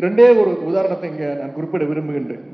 இரண்டே ஒரு உதாரணத்தை இங்க நான் குறிப்பிட விரும்புகின்றேன்.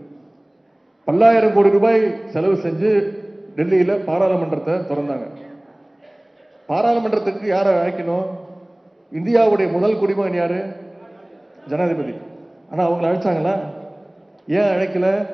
பல்லாயிரம் கோடி ரூபாய் செலவு செஞ்சு டெல்லியில பாராளுமன்றத்தை திறந்தாங்க. பாராளுமன்றத்துக்கு யாரை அழைக்கணும்? இந்தியாவுடைய முதல் குடிமகன் யாரு? ஜனாதிபதி. ஆனா அவங்களை அழைச்சாங்களா? ஏன் அழைக்கல?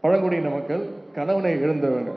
பழங்குடியின மக்கள் கணவனை இழந்தவங்க.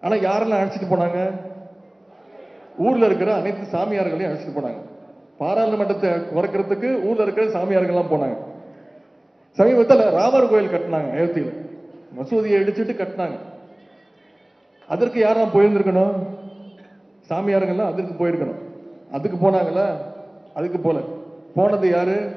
ஆனா யாரெல்லாம் அழைச்சிட்டு போனாங்க? ஊர்ல இருக்கிற அனைத்து சாமியார்களையும் அழைச்சிட்டு போனாங்க. பாராளுமன்றத்தை குறைக்கிறதுக்கு ஊர்ல இருக்கிற சாமியார்கள்லாம் போனாங்க. சமீபத்தில் ராமர் கோயில் கட்டினாங்க அயோத்தியில். மசூதியை இடிச்சிட்டு கட்டினாங்க. அதற்கு யாரெல்லாம் போயிருந்திருக்கணும்? சாமியாருங்கெல்லாம் அதற்கு போயிருக்கணும். அதுக்கு போனாங்களா? அதுக்கு போல. போனது யாரு?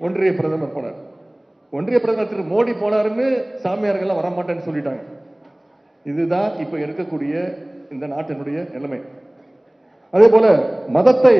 ஒன்றிய பிரதமர் போனார். ஒன்றிய பிரதமர் திரு மோடி போனாருன்னு சாமியார்கள்லாம் வரமாட்டேன்னு சொல்லிட்டாங்க. இதுதான் இப்போ இருக்கக்கூடிய இந்த நாட்டினுடைய நிலைமை. அதே போல மதத்தை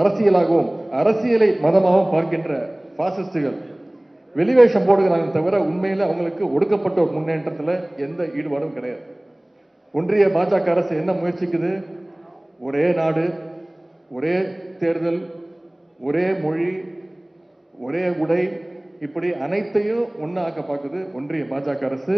அரசியலாகவும் அரசியலை மதமாகவும் பார்க்கின்ற பாசிஸ்டுகள் வெளிவேஷம் போடுகிறாங்க தவிர உண்மையில் அவங்களுக்கு ஒடுக்கப்பட்ட ஒரு முன்னேற்றத்தில் எந்த ஈடுபாடும் கிடையாது. ஒன்றிய பாஜக அரசு என்ன முயற்சிக்குது? ஒரே நாடு ஒரே தேர்தல் ஒரே மொழி ஒரே உடை இப்படி அனைத்தையும் ஒண்ணாக்க பார்க்குது ஒன்றிய பாஜக அரசு.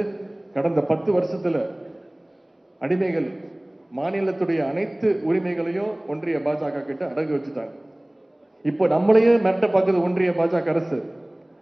கடந்த பத்து வருஷத்தில் அடிமைகள் மாநிலத்துடைய அனைத்து உரிமைகளையும் ஒன்றிய பாஜக கிட்ட அடகு வச்சுட்டாங்க. இப்போ நம்மளையே மிரட்ட பார்க்குது ஒன்றிய பாஜக அரசு.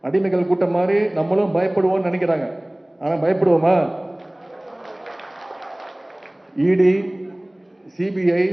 அடிமைகள் கூட்டம் மாதிரி நம்மளும் பயப்படுவோம்னு நினைக்கிறாங்க. ஆனா பயப்படுவோமா? இடி சிபிஐ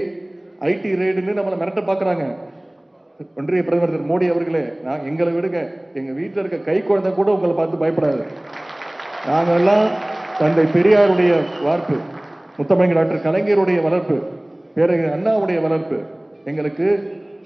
ஐடி ரெய்டுன்னு நம்மளை மிரட்ட பார்க்குறாங்க. ஒன்றிய பிரதமர் திரு மோடி அவர்களே நான் எங்களை விடுங்க. எங்க வீட்டில் இருக்க கை குழந்தை கூட உங்களை பார்த்து பயப்படாது. நாங்கெல்லாம் தந்தை பெரியாருடைய வார்ப்பு. முத்தமிழ் டாக்டர் கலைஞருடைய வளர்ப்பு பேரறிஞர் அண்ணாவுடைய வளர்ப்பு எங்களுக்கு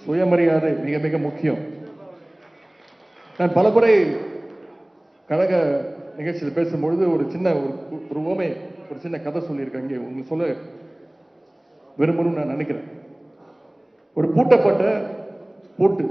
சுயமரியாதை மிக மிக முக்கியம். நான் பலமுறை கழக நிகழ்ச்சியில் பேசும்பொழுது ஒரு சின்ன ஒரு ஒரு ஓமை ஒரு சின்ன கதை சொல்லியிருக்கேன். இங்கே உங்களுக்கு சொல்ல விரும்பணும்னு நான் நினைக்கிறேன். ஒரு பூட்டப்பட்ட பூட்டு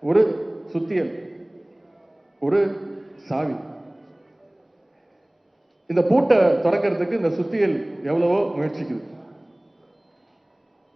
ஒரு சுத்தியல் ஒரு சாவி. இந்த பூட்டை திறக்கிறதுக்கு இந்த சுத்தியல் எவ்வளவோ முயற்சிக்குது.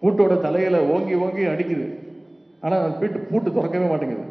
பூட்டோட தலையில ஓங்கி ஓங்கி அடிக்குது. ஆனா அந்த பூட்டு பூட்டு திறக்கவே மாட்டேங்குது.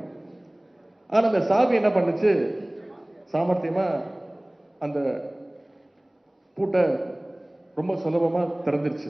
ஆனா அந்த சாவி என்ன பண்ணுச்சு? சாமர்த்தியமா அந்த பூட்டை ரொம்ப சுலபமா திறந்துருச்சு.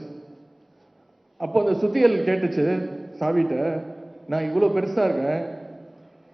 அப்போ அந்த சுத்தியல் கேட்டுச்சு சாவிட்ட நான் இவ்வளவு பெருசா இருக்கேன்.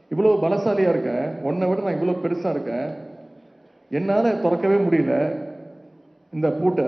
இவ்வளவு பலசாலியா இருக்கேன். உன்னை விட நான் இவ்வளவு பெருசா இருக்கேன். என்னால் திறக்கவே முடியல இந்த பூட்டை.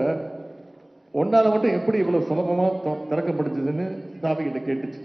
ஒன்றால் மட்டும் எப்படி இவ்வளோ சுலபமாக திறக்க முடிஞ்சதுன்னு சாவி கிட்ட கேட்டுச்சு.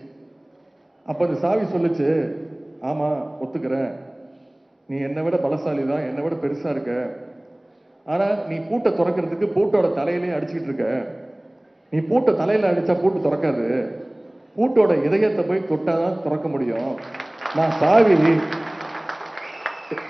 அப்போ அந்த சாவி சொல்லுச்சு ஆமாம் ஒத்துக்கிறேன். நீ என்னை விட பலசாலி தான் என்னை விட பெருசாக இருக்க. ஆனால் நீ பூட்டை திறக்கிறதுக்கு பூட்டோட தலையிலேயே அடிச்சுக்கிட்டு இருக்க. நீ பூட்டை தலையில் அடித்தா பூட்டு திறக்காது. பூட்டோட இதயத்தை போய் தொட்டால் தான் திறக்க முடியும். நான் சாவி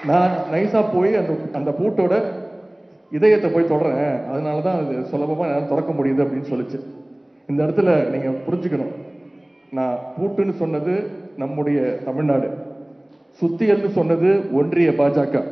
நான் நைஸாக போய் அந்த அந்த பூட்டோட இதயத்தை போய் தொடறேன். அதனால தான் அது சுலபமாக என்னால் திறக்க முடியுது அப்படின்னு சொல்லிச்சு. இந்த இடத்துல நீங்கள் புரிஞ்சுக்கணும். நான் பூட்டுன்னு சொன்னது நம்முடைய தமிழ்நாடு. சுத்தியல்னு சொன்னது ஒன்றிய பாஜக.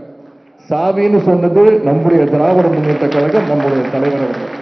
சாவின்னு சொன்னது நம்முடைய திராவிட முன்னேற்ற கழகம் நம்முடைய தலைவர் அவர்கள்.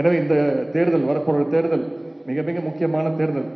எனவே இந்த தேர்தல் வரப்போற தேர்தல் மிக மிக முக்கியமான தேர்தல்.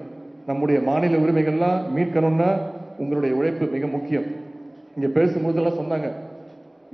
நம்முடைய மாநில உரிமைகள்லாம் மீட்கணும்னா உங்களுடைய உழைப்பு மிக முக்கியம். இங்க பேசும்போதெல்லாம் சொன்னாங்க.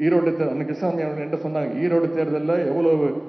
ஈரோடு தேர்தல் அன்னைக்கு கிருஷ்ணாமி அவர்கள் என்ன சொன்னாங்க ஈரோடு தேர்தலில் எவ்வளவு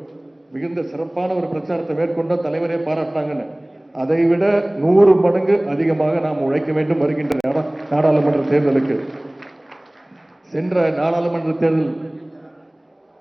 மிகுந்த சிறப்பான ஒரு பிரச்சாரத்தை மேற்கொண்ட தலைவரே பாராட்டினாங்கன்னு. அதை விட நூறு மடங்கு அதிகமாக நாம் உழைக்க வேண்டும் வருகின்ற நாடாளுமன்ற தேர்தலுக்கு. சென்ற நாடாளுமன்ற தேர்தல்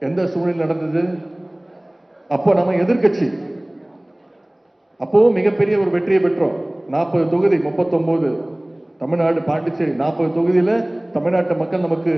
எந்த சூழ்நிலை நடந்தது? அப்போ நம்ம எதிர்க்கட்சி. அப்போவும் மிகப்பெரிய ஒரு வெற்றியை பெற்றோம். நாற்பது தொகுதி முப்பத்தொன்பது தமிழ்நாடு பாண்டிச்சேரி நாற்பது தொகுதியில் தமிழ்நாட்டு மக்கள் நமக்கு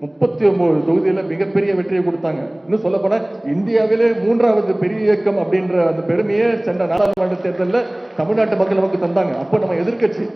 முப்பத்தி ஒன்பது தொகுதியில் மிகப்பெரிய வெற்றியை கொடுத்தாங்க. இன்னும் சொல்ல போனால் இந்தியாவிலே மூன்றாவது பெரிய இயக்கம் அப்படின்ற அந்த பெருமையை சென்ற நாடாளுமன்ற தேர்தலில் தமிழ்நாட்டு மக்கள் நமக்கு தந்தாங்க. அப்போ நம்ம எதிர்க்கட்சி.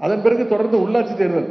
அதன் பிறகு தொடர்ந்து உள்ளாட்சி தேர்தல்.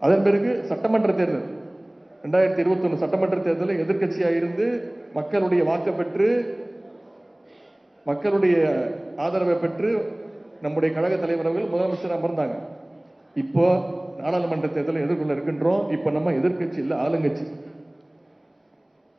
அதன் பிறகு சட்டமன்ற தேர்தல். ரெண்டாயிரத்தி இருபத்தி சட்டமன்ற தேர்தலில் எதிர்கட்சியாக இருந்து மக்களுடைய வாக்கை பெற்று மக்களுடைய ஆதரவை பெற்று நம்முடைய கழக தலைவர் அவர்கள் முதலமைச்சர் அமர்ந்தாங்க. இப்போ நாடாளுமன்ற தேர்தலை எதிர்கொள்ள இருக்கின்றோம். இப்போ நம்ம எதிர்க்கட்சி இல்லை ஆளுங்கட்சி.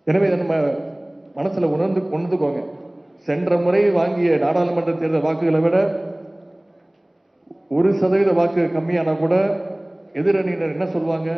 எனவே இதை நம்ம மனசுல உணர்ந்து உணர்ந்துக்கோங்க. சென்ற முறை வாங்கிய நாடாளுமன்ற தேர்தல் வாக்குகளை விட ஒரு சதவீத வாக்கு கம்மியானா கூட எதிரணியினர் என்ன சொல்லுவாங்க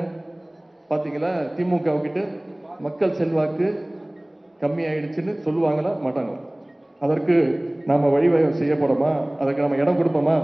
பாத்தீங்களா? திமுக கிட்ட மக்கள் செல்வாக்கு கம்மியாயிடுச்சுன்னு சொல்லுவாங்களா? மாட்டாங்களா? அதற்கு நாம் வழிவகை செய்யப்படமா? அதற்கு நம்ம இடம் கொடுப்போமா?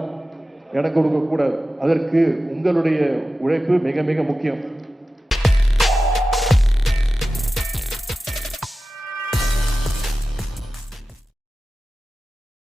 இடம் கொடுக்கக்கூடாது. அதற்கு உங்களுடைய உழைப்பு மிக மிக முக்கியம்.